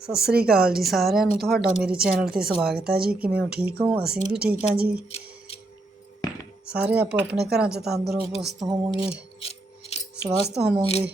ਸਤਿ ਸ੍ਰੀ ਅਕਾਲ ਜੀ ਸਾਰਿਆਂ ਨੂੰ, ਤੁਹਾਡਾ ਮੇਰੇ ਚੈਨਲ ਤੇ ਸਵਾਗਤ ਹੈ ਜੀ। ਕਿਵੇਂ ਹੋ? ਠੀਕ ਹੋ? ਅਸੀਂ ਵੀ ਠੀਕ ਹਾਂ ਜੀ। ਸਾਰੇ ਆਪੋ ਆਪਣੇ ਘਰਾਂ 'ਚ ਤੰਦਰੁਸਤ ਹੋਵੋਗੇ, ਸਵਸਥ ਹੋਵੋਗੇ।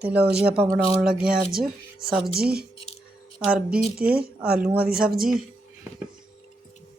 ਤੇ ਲਓ ਜੀ, ਆਪਾਂ ਬਣਾਉਣ ਲੱਗੇ ਹਾਂ ਅੱਜ ਸਬਜ਼ੀ, ਅਰਬੀ ਤੇ ਆਲੂਆਂ ਦੀ ਸਬਜ਼ੀ।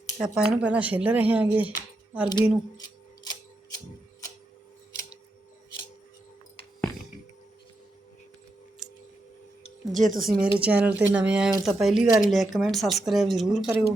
ਤੇ ਆਪਾਂ ਇਹਨੂੰ ਪਹਿਲਾਂ ਛਿੱਲ ਰਹੇ ਹਾਂਗੇ ਅਰਬੀ ਨੂੰ। ਜੇ ਤੁਸੀਂ ਮੇਰੇ ਚੈਨਲ ਤੇ ਨਵੇਂ ਆਏ ਹੋ ਤਾਂ ਪਹਿਲੀ ਵਾਰੀ ਲਾਈਕ, ਕਮੈਂਟ, ਸਬਸਕ੍ਰਾਈਬ ਜ਼ਰੂਰ ਕਰਿਓ।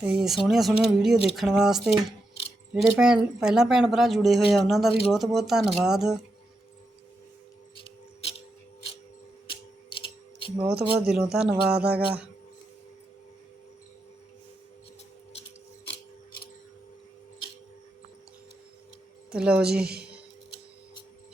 ਤੇ ਸੋਹਣੀਆਂ ਸੋਹਣੀਆਂ ਵੀਡੀਓ ਦੇਖਣ ਵਾਸਤੇ ਜਿਹੜੇ ਭੈਣ, ਪਹਿਲਾਂ ਭੈਣ ਭਰਾ ਜੁੜੇ ਹੋਏ ਆ, ਉਹਨਾਂ ਦਾ ਵੀ ਬਹੁਤ ਬਹੁਤ ਧੰਨਵਾਦ। ਬਹੁਤ ਬਹੁਤ ਦਿਲੋਂ ਧੰਨਵਾਦ ਹੈਗਾ। ਤੇ ਲਓ ਜੀ।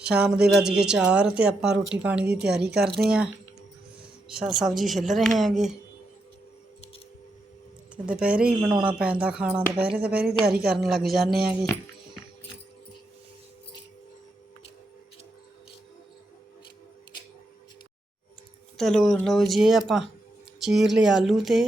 ਸ਼ਾਮ ਦੇ ਵੱਜ ਗਏ 4 ਤੇ ਆਪਾਂ ਰੋਟੀ ਪਾਣੀ ਦੀ ਤਿਆਰੀ ਕਰਦੇ ਆਂ। ਸਬਜ਼ੀ ਛਿੱਲ ਰਹੇ ਆਂਗੇ। ਤੇ ਦੁਪਹਿਰੇ ਹੀ ਬਣਾਉਣਾ ਪੈਂਦਾ ਖਾਣਾ, ਦੁਪਹਿਰੇ ਦੁਪਹਿਰੇ ਤਿਆਰੀ ਕਰਨ ਲੱਗ ਜਾਂਦੇ ਆਂਗੇ। ਤੇ ਲਓ ਲੋ ਜੀ ਆਪਾਂ ਚੀਰ ਲਏ ਆਲੂ ਤੇ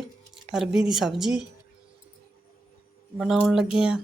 ਅਰਬੀ ਦੀ ਸਬਜ਼ੀ ਬਣਾਉਣ ਲੱਗੇ ਆਂ।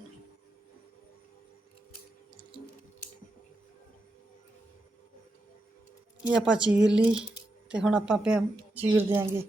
ਇਹ ਆਪਾਂ ਚੀਰ ਲਈ ਤੇ ਹੁਣ ਆਪਾਂ ਪਿਆ ਚੀਰ ਦਿਆਂਗੇ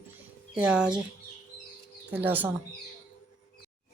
ਪਿਆਜ਼ ਤੇ ਲਸਣ।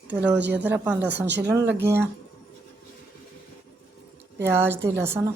ਤੇ ਲਓ ਜੀ, ਇਧਰ ਆਪਾਂ ਲਸਣ ਛਿੱਲਣ ਲੱਗੇ ਆ। ਪਿਆਜ਼ ਤੇ ਲਸਣ।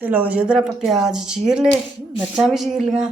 ਤੇ ਲਓ ਜੀ, ਇਧਰ ਆਪਾਂ ਪਿਆਜ਼ ਚੀਰ ਲਏ, ਮਿਰਚਾਂ ਵੀ ਚੀਰ ਲੀਆਂ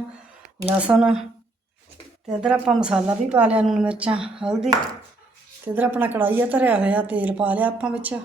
ਲਸਣ। ਤੇ ਇਧਰ ਆਪਾਂ ਮਸਾਲਾ ਵੀ ਪਾ ਲਿਆ ਨੂਣ ਮਿਰਚਾਂ, ਹਲਦੀ। ਤੇ ਇਧਰ ਆਪਣਾ ਕੜਾਈ ਧਰਿਆ ਹੋਇਆ, ਤੇਲ ਪਾ ਲਿਆ ਆਪਾਂ ਵਿੱਚ।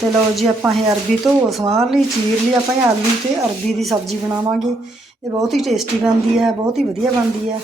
ਤੇ ਲਓ ਜੀ ਆਪਾਂ ਇਹ ਅਰਬੀ ਧੋ, ਸਵਾਰ ਲਈ, ਚੀਰ ਲਈ, ਆਪਾਂ ਇਹ ਆਲੂ ਤੇ ਅਰਬੀ ਦੀ ਸਬਜ਼ੀ ਬਣਾਵਾਂਗੇ। ਇਹ ਬਹੁਤ ਹੀ ਟੇਸਟੀ ਬਣਦੀ ਹੈ, ਬਹੁਤ ਹੀ ਵਧੀਆ ਬਣਦੀ ਹੈ।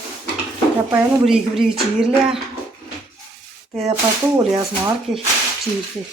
ਤੇ ਆਪਾਂ ਇਹਨੂੰ ਬਰੀਕ ਬਰੀਕ ਚੀਰ ਲਿਆ ਤੇ ਆਪਾਂ ਧੋ ਲਿਆ ਸਵਾਰ ਕੇ, ਚੀਰ ਕੇ।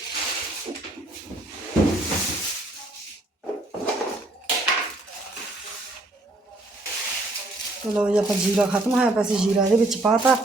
ਤੇ ਲਓ ਜੀ ਆਪਾਂ ਜੀਰਾ ਖਤਮ ਹੋਇਆ ਪਿਆ ਸੀ, ਜੀਰਾ ਇਹਦੇ ਵਿੱਚ ਪਾਤਾ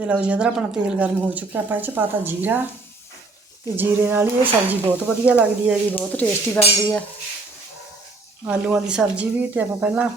ਤੇ ਲਓ ਜੀ, ਇਧਰ ਆਪਣਾ ਤੇਲ ਗਰਮ ਹੋ ਚੁੱਕਿਆ। ਆਪਾਂ ਇਹ ਚ ਪਾਤਾ ਜੀਰਾ। ਤੇ ਜੀਰੇ ਨਾਲ ਹੀ ਇਹ ਸਬਜ਼ੀ ਬਹੁਤ ਵਧੀਆ ਲੱਗਦੀ ਹੈ ਜੀ ਬਹੁਤ ਟੇਸਟੀ ਬਣਦੀ ਹੈ। ਆਲੂਆਂ ਦੀ ਸਬਜ਼ੀ ਵੀ, ਤੇ ਆਪਾਂ ਪਹਿਲਾਂ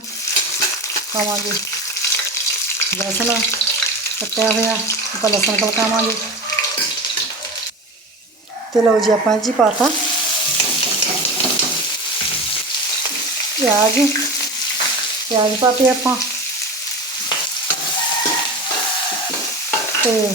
ਪਾਵਾਂਗੇ ਲਸਣ। ਕੱਟਿਆ ਹੋਇਆ, ਆਪਾਂ ਲਸਣ ਪਲਕਾਵਾਂਗੇ ਤੇ ਲਓ ਜੀ, ਆਪਾਂ ਇਹ 'ਚ ਹੀ ਪਾਤਾ ਪਿਆਜ਼। ਪਿਆਜ਼ ਪਾਤੇ ਆਪਾਂ ਤੇ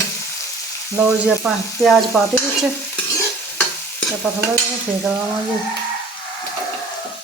ਲਓ ਜੀ ਆਪਾਂ ਪਿਆਜ਼ ਪਾਤੇ ਵਿੱਚ। ਤੇ ਆਪਾਂ ਥੋੜਾ ਜਿਹਾ ਸੇਕ ਲਵਾਂਗੇ।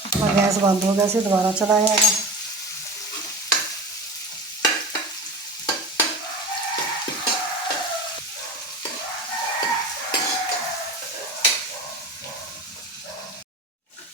ਆਪਾਂ ਗੈਸ ਬੰਦ ਹੋ ਗਿਆ ਸੀ, ਦੁਬਾਰਾ ਚਲਾਇਆ ਹੈਗਾ।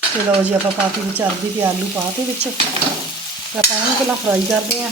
ਤੇ ਲਓ ਜੀ ਆਪਾਂ ਪਾਤੀ ਵਿੱਚ ਅਰਬੀ ਤੇ ਆਲੂ ਪਾਤੇ ਵਿੱਚ। ਆਪਾਂ ਇਹਨੂੰ ਪਹਿਲਾਂ ਫਰਾਈ ਕਰਦੇ ਆਂ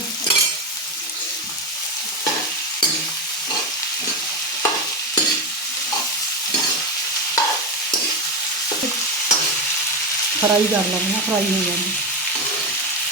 ਫਰਾਈ ਕਰ ਲੈਂਦੇ ਹਾਂ ਫਰਾਈ ਹੋ ਜਾਂਦੀ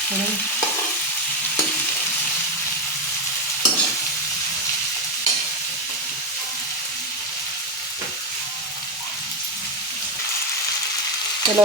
ਥੋੜ੍ਹਾ ਜਿਹਾ।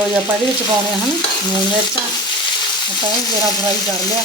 ਜੀ, ਆਪਾਂ ਇਹਦੇ ਵਿੱਚ ਪਾਉਣੇ ਹਨ, ਲੂਣ ਮਿਰਚਾਂ। ਆਪਾਂ ਇਹ ਜਰਾ ਫਰਾਈ ਕਰ ਲਿਆ।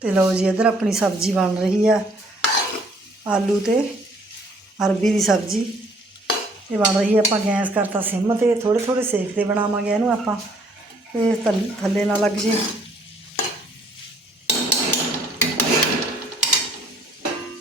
ਤੇ ਲਓ ਜੀ, ਇੱਧਰ ਆਪਣੀ ਸਬਜ਼ੀ ਬਣ ਰਹੀ ਆ। ਆਲੂ ਤੇ ਅਰਬੀ ਦੀ ਸਬਜ਼ੀ। ਇਹ ਬਣ ਰਹੀ ਆਪਾਂ ਗੈਸ ਕਰਤਾ ਸਿਮ ਤੇ ਥੋੜੇ ਥੋੜੇ ਸੇਕ ਤੇ ਬਣਾਵਾਂਗੇ ਇਹਨੂੰ ਆਪਾਂ। ਇਹ ਥੱਲ- ਥੱਲੇ ਨਾ ਲੱਗ ਜੇ।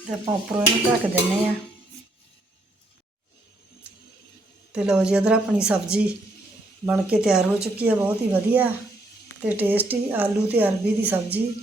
ਤੇ ਆਪਾਂ ਉੱਪਰੋਂ ਇਹਨੂੰ ਢੱਕ ਦਿੰਨੇ ਆ। ਤੇ ਲਓ ਜੀ, ਇੱਧਰ ਆਪਣੀ ਸਬਜ਼ੀ ਬਣ ਕੇ ਤਿਆਰ ਹੋ ਚੁੱਕੀ ਹੈ ਬਹੁਤ ਹੀ ਵਧੀਆ। ਤੇ ਟੇਸਟੀ ਆਲੂ ਤੇ ਅਰਬੀ ਦੀ ਸਬਜ਼ੀ।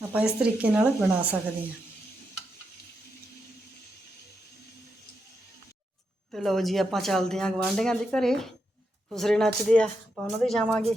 ਆਪਾਂ ਇਸ ਤਰੀਕੇ ਨਾਲ ਬਣਾ ਸਕਦੇ ਹਾਂ। ਤੇ ਲਓ ਜੀ ਆਪਾਂ ਚੱਲਦੇ ਹਾਂ ਗਵਾਂਢੀਆਂ ਦੇ ਘਰੇ। ਖੁਸਰੇ ਨੱਚਦੇ ਆ ਆਪਾਂ ਉਹਨਾਂ ਦੇ ਜਾਵਾਂਗੇ।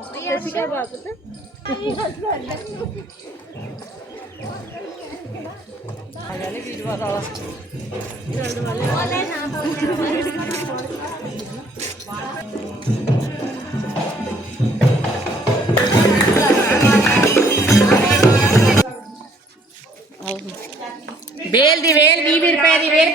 ਆ ਗਿਆ ਨੇ ਵੀਡੀਓ ਵਾਲਾ ਵੇਲ ਦੀ ਵੇਲ 20 ਰੁਪਏ ਦੀ ਵੇਲ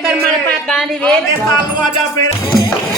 ਕਰਮਣ ਭਾਗਾਂ ਦੀ ਵੇਲ ਤਾਲੂ ਆ ਜਾ ਫਿਰ ਇਹ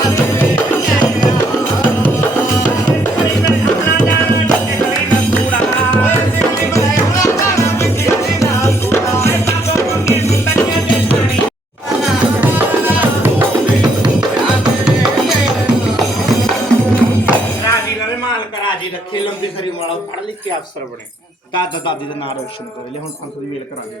ਲਿਖ ਕੇ ਅਫਸਰ ਬਣੇ ਦਾਦਾ ਦਾਦੀ ਦਾ ਨਾਮ ਰੋਸ਼ਨ ਕਰੇ। ਲੈ ਹੁਣ ਪੰਥ ਦੀ ਵੇਲ ਕਰਾ ਦੇ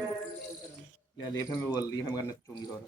ਲੈ ਲੈ ਫਿਰ ਮੈਂ ਬੋਲਦੀ ਫਿਰ ਮੈਂ ਨੱਚੂਗੀ ਹੋਰ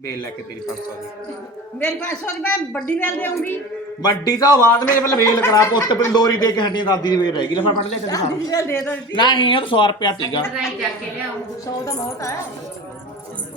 ਵੇਲ ਲੈ ਕੇ ਤੇਰੀ 500 ਦੀ ਮੇਰੀ 500 ਦੀ ਮੈਂ ਵੱਡੀ ਵੇਲ ਦੇਉਂਗੀ ਵੱਡੀ ਤਾਂ ਬਾਅਦ ਵਿੱਚ ਪਹਿਲਾਂ ਵੇਲ ਕਰਾ ਪੁੱਤ ਲੋਰੀ ਦੇ ਕੇ ਹੱਡੀ ਦਾਦੀ ਦੀ ਵੇਲ ਰਹਿ ਗਈ। ਲੈ ਪੜ ਲਿਆ ਚੱਲ ਜੇ ਦੇ ਦੋ ਦਿੱਤੀ ਨਹੀਂ ਉਹ 100 ਰੁਪਿਆ ਸੀਗਾ। ਰਾਈ ਚੱਕ ਕੇ ਲਿਆਉਂ 100 ਦਾ ਬਹੁਤ ਆ।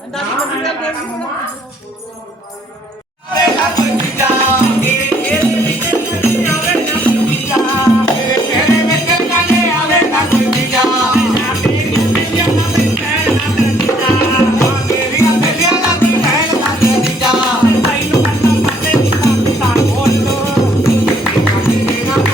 ਦਾਦੀ ਵੱਡੀ ਵੇਲ ਦੇ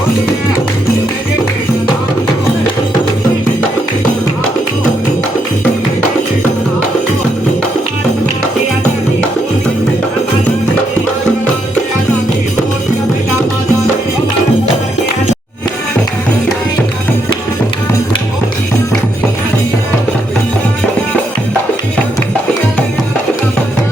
ਦੂੰਗੀ Yeah.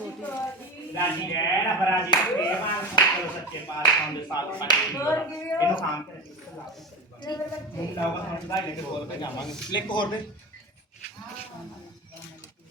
ਰਾਜੀ ਰਹਿ ਰੱਬ ਰਾਜੀ ਰੱਖੇ ਮਾਨ ਸੱਚੇ ਸੱਚੇ ਪਾਤਸ਼ਾਹ ਦੇ ਸਾਥ ਪੱਟੀ ਇਹਨੂੰ ਸਾਂਭ ਕੇ ਰੱਖੀ। ਹੁਣ ਲਾਉਗਾ ਹੁਣ ਦਾ ਲੈ ਕੇ ਹੋਰ ਤੇ ਜਾਵਾਂਗੇ ਲਿਖ ਹੋਰ ਦੇ।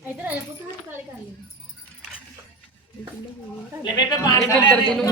ਇੱਧਰ ਆ ਜਾ ਪੁੱਤ ਹੱਥ ਕਾਲੇ ਕਰ ਲਈ। ਲੈ ਬੇਬੇ ਪਾਸ ਜਿੰਦਰ ਦੀ ਨੂੰ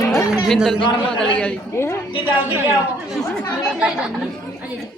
ਜਿੰਦਰ ਦੀ ਨੂੰ ਅਗਲੀ ਵਾਲੀ। ਜੀ ਜਲਦੀ ਆਓ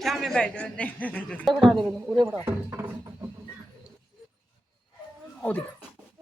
ਸ਼ਾਮੇ ਬੈਠ ਜਾਂਦੇ ਬਣਾ ਦੇ ਮੈਨੂੰ ਉਰੇ ਬਣਾ। ਉਹ ਦੇਖ।